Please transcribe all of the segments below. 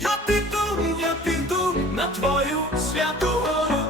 Я піду, я піду на твою святу гору,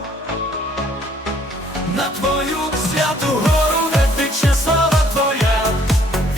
на твою святу гору, де тече слава твоя,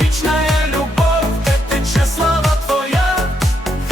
вічна є любов, де тече слава твоя,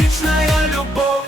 вічна є любов.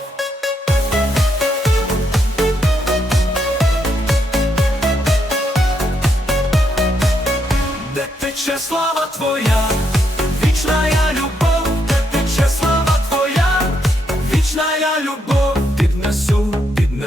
Де тече слава твоя,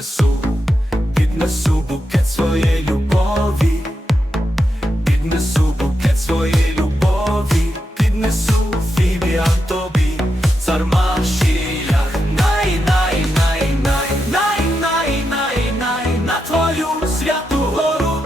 піднесу, піднесу букет своєї любові, піднесу букет своєї любові, піднесу фіміам тобі, цар Машіях, най, най, най, най, най, най, най, най, на твою святу гору.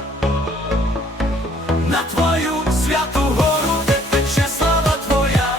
На твою святу гору, де тече слава твоя,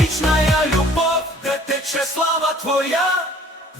вічна я любов, де тече слава твоя,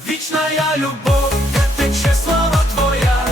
вічна я любов, тече слава твоя,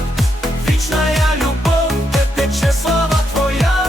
вічна я любов, де слава твоя,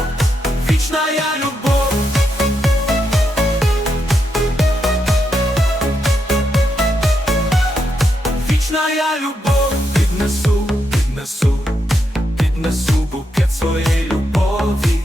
вічна я любов. Вічна я любов, піднесу, піднесу, піднесу букет своєї любові,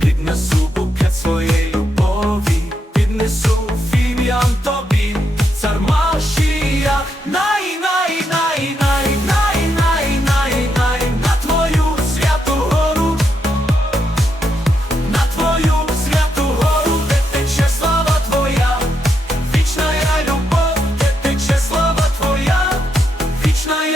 піднесу букет своєї любові, піднесу фіміам тобі,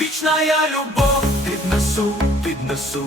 вічна я любов, піднесу, піднесу,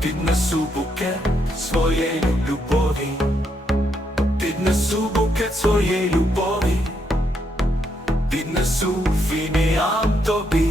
піднесу букет своєї любові, піднесу букет своєї любові. Піднесу фіміам тобі,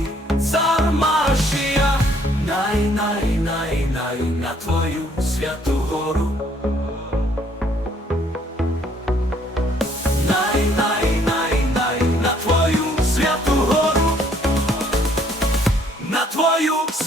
цар Машія, най, най, най, най, на твою святу гору.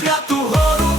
святу гору,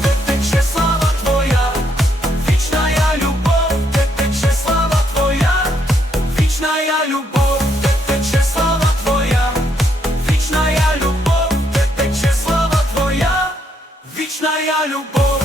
слава твоя, вічна я любов, де слава твоя, вічна я любов, де тече слава твоя, вічна я любов, де тече слава твоя, вічна я любов.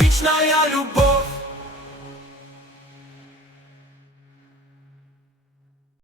Вічна я любов.